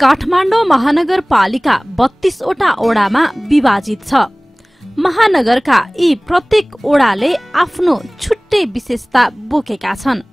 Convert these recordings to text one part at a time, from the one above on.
काठमाडौँ महानगरपालिका बत्तीसवटा ओडामा विभाजित छ। महानगरका यी प्रत्येक ओडाले आफ्नो छुट्टै विशेषता बोकेका छन्।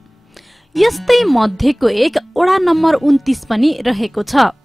यस्तै मध्येको एक ओडा नम्बर उन्तिस पनि रहेको छ।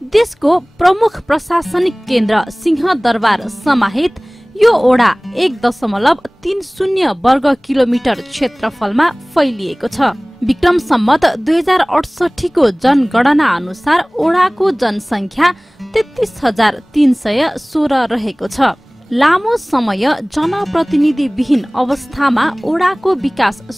देशको प्रमुख प्रशासनिक केन्द्र सिंहदरबार समाहित यो ओडा एक दशमलव तीन शून्य वर्ग किलोमिटर क्षेत्रफलमा फैलिएको छ। विक्रम सम्मत दुई हजार अडसठीको जनगणना अनुसार ओडाको जनसङ्ख्या तेत्तिस हजार तिन सय सोह्र रहेको छ। लामो समय जनप्रतिनिधिविहीन अवस्थामा ओडाको विकास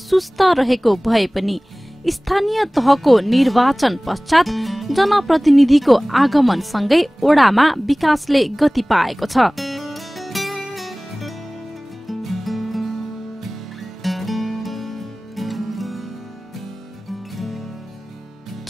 सुस्त रहेको भए पनि स्थानीय तहको निर्वाचन पश्चात जनप्रतिनिधिको आगमनसँगै ओडामा विकासले गति पाएको छ।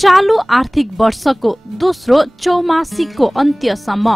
चालु आर्थिक वर्षको दोस्रो चौमासिकको अन्त्यसम्म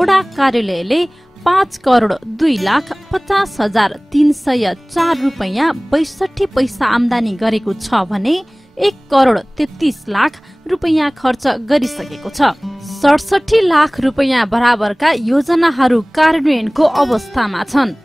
ओडा कार्यालयले पाँच करोड दुई लाख पचास हजार तिन सय चार रुपियाँ बैसठी पैसा आमदानी गरेको छ भने एक करोड तेत्तिस लाख रुपियाँ खर्च गरिसकेको छ। सडसठी लाख रुपियाँ बराबरका योजनाहरू कार्यान्वयनको अवस्थामा छन्।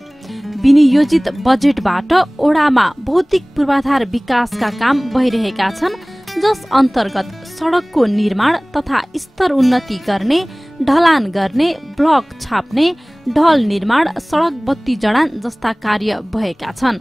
विनियोजित बजेटबाट ओडामा भौतिक पूर्वाधार विकासका काम भइरहेका छन्। जस अन्तर्गत सडकको निर्माण तथा स्तर उन्नति गर्ने ढलान गर्ने ब्लक छाप्ने ढल निर्माण सडक बत्ती जडान जस्ता कार्य भएका छन्।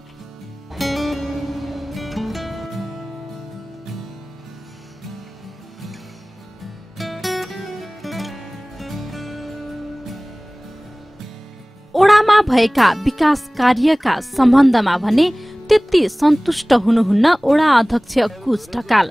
ओडामा भएका विकास कार्यका सम्बन्धमा भने त्यति सन्तुष्ट हुनुहुन्न ओडा अध्यक्ष कुच ढकाल।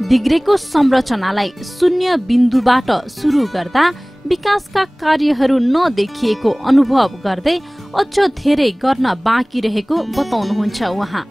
बिग्रेको संरचनालाई शून्य बिन्दुबाट सुरु गर्दा विकासका कार्यहरू नदेखिएको अनुभव गर्दै अझ धेरै गर्न बाँकी रहेको बताउनुहुन्छ उहाँ।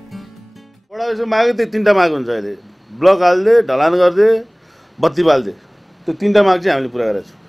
तिनवटा माग हुन्छ अहिले। ब्लक हालिदिए ढलान गरिदिए बत्ती बालिदिए त्यो तिनवटा माग चाहिँ हामीले पुरा गरेको छौँ।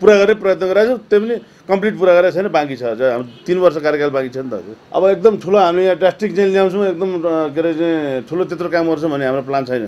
पुरा गरेर प्रयत्न गरेको छौँ। त्यो पनि कम्प्लिट पुरा गरेको छैन बाँकी छ। हाम्रो तिन वर्ष कार्यकाल बाँकी छ नि त अब एकदम ठुलो हामीले यहाँ ड्रास्टिक चाहिँ ल्याउँछौँ एकदम के अरे ठुलो त्यत्रो काम गर्छौँ भने हाम्रो प्लान छैन।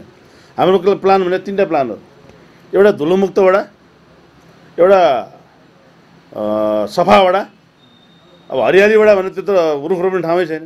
हाम्रो प्लान भने तिनवटा प्लान हो। एउटा धुलोमुक्त वडा एउटा सफा वडा। अब हरियाली वडा भने त्यो त रुख रोप्ने ठाउँै छैन।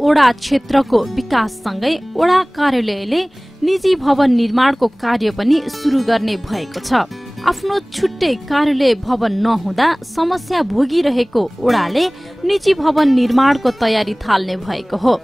ओडा क्षेत्रको विकाससँगै ओडा कार्यालयले निजी भवन निर्माणको कार्य पनि सुरु गर्ने भएको छ। आफ्नो छुट्टै कार्यालय भवन नहुँदा समस्या भोगिरहेको ओडाले निजी भवन निर्माणको तयारी थाल्ने भएको हो।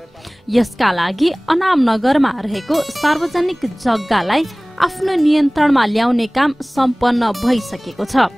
यसका लागि अनाम नगरमा रहेको सार्वजनिक जग्गालाई आफ्नो नियन्त्रणमा ल्याउने काम सम्पन्न भइसकेको छ।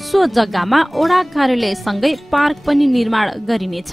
सो जग्गामा ओडा कार्यालयसँगै पार्क पनि निर्माण गरिनेछ।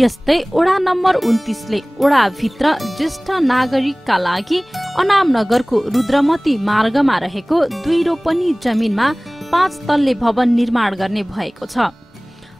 यस्तै ओडा नम्बर उन्तिसले ओडाभित्र ज्येष्ठ नागरिकका लागि अनाम नगरको रुद्रमती मार्गमा रहेको दुई रोपनी जमिनमा पाँच तल्ले भवन निर्माण गर्ने भएको छ।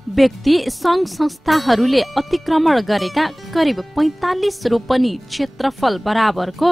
व्यक्ति सङ्घ संस्थाहरूले अतिक्रमण गरेका करिब पैतालिस रोपनी क्षेत्रफल बराबरको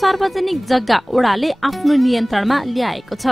सार्वजनिक जग्गा ओडाले आफ्नो नियन्त्रणमा ल्याएको छ।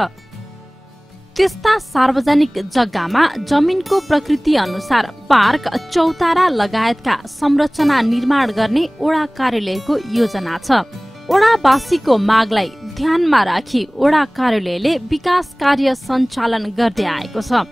त्यस्ता सार्वजनिक जग्गामा जमिनको प्रकृति अनुसार पार्क चौतारा लगायतका संरचना निर्माण गर्ने ओडा कार्यालयको योजना छ। ओडावासीको मागलाई ध्यानमा राखी ओडा कार्यालयले विकास कार्य सञ्चालन गर्दै आएको छ।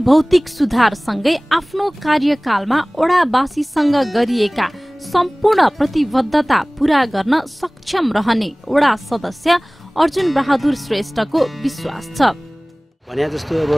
भौतिक सुधारसँगै आफ्नो कार्यकालमा ओडावासीसँग गरिएका सम्पूर्ण प्रतिबद्धता पुरा गर्न सक्षम रहने ओडा सदस्य अर्जुन बहादुर श्रेष्ठको विश्वास छ। भने जस्तो अब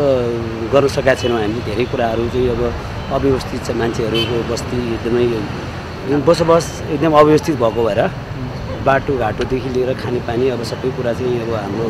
गर्न सकेका छैनौँ हामीले धेरै कुराहरू चाहिँ अब अव्यवस्थित छ मान्छेहरूको बस्ती एकदमै बसोबास एकदम अव्यवस्थित भएको भएर बाटोघाटोदेखि लिएर खानेपानी अब सबै कुरा चाहिँ अब हाम्रो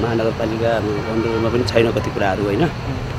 महानगरपालिका कन्ट्रोलमा पनि छैन कति कुराहरू होइन?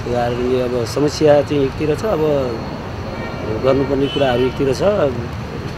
कारणले अब समस्या चाहिँ एकतिर छ अब गर्नुपर्ने कुराहरू एकतिर छ।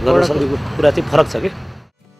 गर्न सक्ने कुरा चाहिँ फरक छ क्या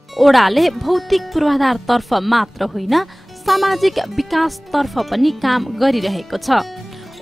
ओडाले भौतिक पूर्वाधारतर्फ मात्र होइन सामाजिक विकासतर्फ पनि काम गरिरहेको छ।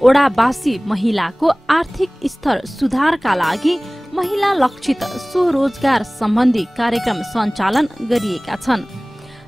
ओडावासी महिलाको आर्थिक स्तर सुधारका लागि महिला लक्षित स्वरोजगार सम्बन्धी कार्यक्रम सञ्चालन गरिएका छन्।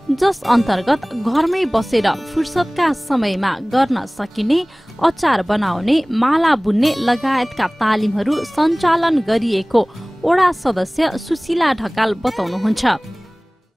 जस अन्तर्गत घरमै बसेर फुर्सदका समयमा गर्न सकिने अचार बनाउने माला बुन्ने लगायतका तालिमहरू सञ्चालन गरिएको ओडा सदस्य सुशीला ढकाल बताउनुहुन्छ।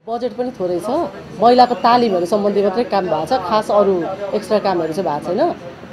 बजेट पनि थोरै छ। महिलाको तालिमहरू सम्बन्धी मात्रै काम भएको छ। खास अरू एक्स्ट्रा कामहरू चाहिँ भएको छैन।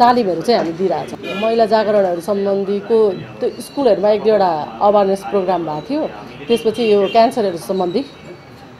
तालिमहरू चाहिँ हामी दिइरहेको छ। महिला जागरणहरू सम्बन्धीको त्यो स्कुलहरूमा एक दुईवटा अवेरनेस प्रोग्राम भएको थियो। त्यसपछि यो क्यान्सरहरू सम्बन्धी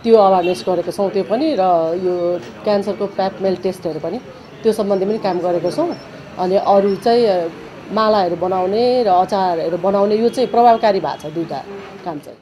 त्यो अवेरनेस गरेको छौँ त्यो पनि र यो क्यान्सरको प्यापमेल टेस्टहरू पनि त्यो सम्बन्धी पनि काम गरेको छौँ। अनि अरू चाहिँ मालाहरू बनाउने र अचारहरू बनाउने यो चाहिँ प्रभावकारी भएको छ दुइटा काम चाहिँ।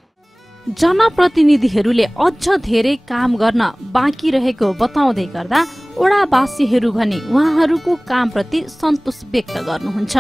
जनप्रतिनिधिहरूले अझ धेरै काम गर्न बाँकी रहेको बताउँदै गर्दा ओडावासीहरू भने उहाँहरूको कामप्रति सन्तोष व्यक्त गर्नुहुन्छ।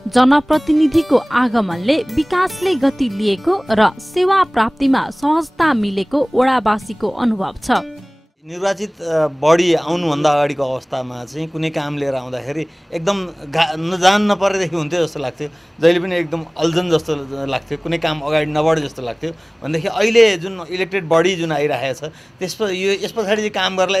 जनप्रतिनिधिको आगमनले विकासले गति लिएको र सेवा प्राप्तिमा सहजता मिलेको ओडावासीको अनुभव छ। निर्वाचित बढी आउनुभन्दा अगाडिको अवस्थामा चाहिँ कुनै काम लिएर आउँदाखेरि एकदम गा नजान नपरेदेखि हुन्थ्यो जस्तो लाग्थ्यो। जहिले पनि एकदम अल्झन जस्तो लाग्थ्यो कुनै काम अगाडि नबढे जस्तो लाग्थ्यो। भनेदेखि अहिले जुन इलेक्टेड बडी जुन आइरहेको छ त्यसको यो यस पछाडि चाहिँ काम गर्नलाई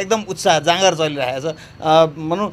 एकदम उत्साह जाँगर चलिरहेको छ। भनौँ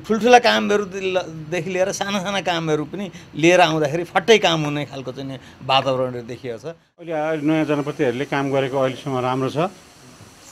ठुल्ठुला कामहरूदेखि लिएर साना साना कामहरू पनि लिएर आउँदाखेरि फट्टै काम हुने खालको चाहिँ वातावरणहरू देखिएको छ। अहिले नयाँ जनप्रतिनिधिहरूले काम गरेको अहिलेसम्म राम्रो छ।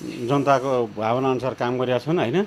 जनताको भावना अनुसार काम गरिरहेका छन् होइन?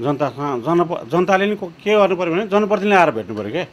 जनतासँग जन जनताले नि को- गर्नु पऱ्यो भने जनप्रतिनिधि आएर भेट्नु पऱ्यो क्या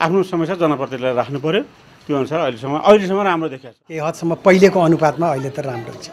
आफ्नो समस्या जनप्रतिनिधिलाई राख्नु पऱ्यो। त्यो अनुसार अहिलेसम्म अहिलेसम्म राम्रो देखिएको छ। केही हदसम्म पहिलेको अनुपातमा अहिले त राम्रो छ।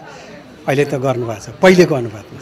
अहिले त गर्नुभएको छ। पहिलेको अनुपातमा।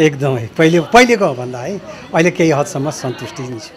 एकदमै। पहिले पहिलेको भन्दा है? अहिले केही हदसम्म सन्तुष्टि नै छ।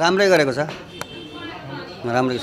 राम्रै गरेको छ। राम्रै छ।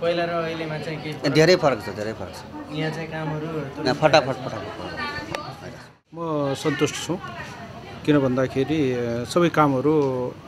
पहिला र अहिलेमा चाहिँ के धेरै फरक छ धेरै फरक छ। यहाँ चाहिँ कामहरू फटाफट फटाफट। म सन्तुष्ट छु। किन भन्दाखेरि सबै कामहरू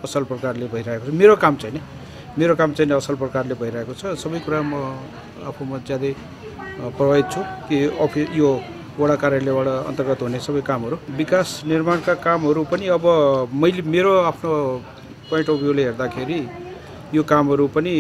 असल प्रकारले भइरहेको छ। मेरो काम चाहिँ नि मेरो काम चाहिँ असल प्रकारले भइरहेको छ। सबै कुरा म आफूमा ज्यादै प्रभावित छु कि अफिस यो वडा कार्यालयबाट अन्तर्गत हुने सबै कामहरू। विकास निर्माणका कामहरू पनि अब मैले मेरो आफ्नो पोइन्ट अफ भ्यूले हेर्दाखेरि यो कामहरू पनि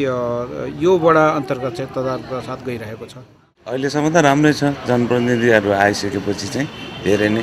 यो वडा अन्तर्गत चाहिँ तदारका साथ गइरहेको छ। अहिलेसम्म त राम्रै छ। जनप्रतिनिधिहरू आइसकेपछि चाहिँ धेरै नै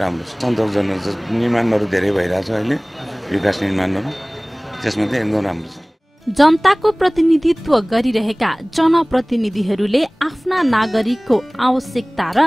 राम्रो छ। सन्तोषजनक छ निर्माणहरू धेरै भइरहेछ अहिले विकास निर्माणहरू। त्यसमा चाहिँ एकदम राम्रो छ। जनताको प्रतिनिधित्व गरिरहेका जनप्रतिनिधिहरूले आफ्ना नागरिकको आवश्यकता र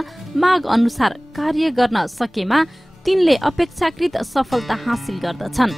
माग अनुसार कार्य गर्न सकेमा तिनले अपेक्षाकृत सफलता हासिल गर्दछन्।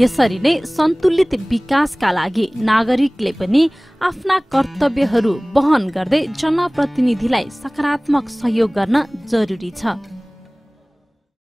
यसरी नै सन्तुलित विकासका लागि नागरिकले पनि आफ्ना कर्तव्यहरू वहन गर्दै जनप्रतिनिधिलाई सकारात्मक सहयोग गर्न जरुरी छ।